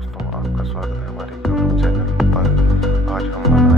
दोस्तों आपका स्वागत है हमारे यूट्यूब चैनल पर। आज हम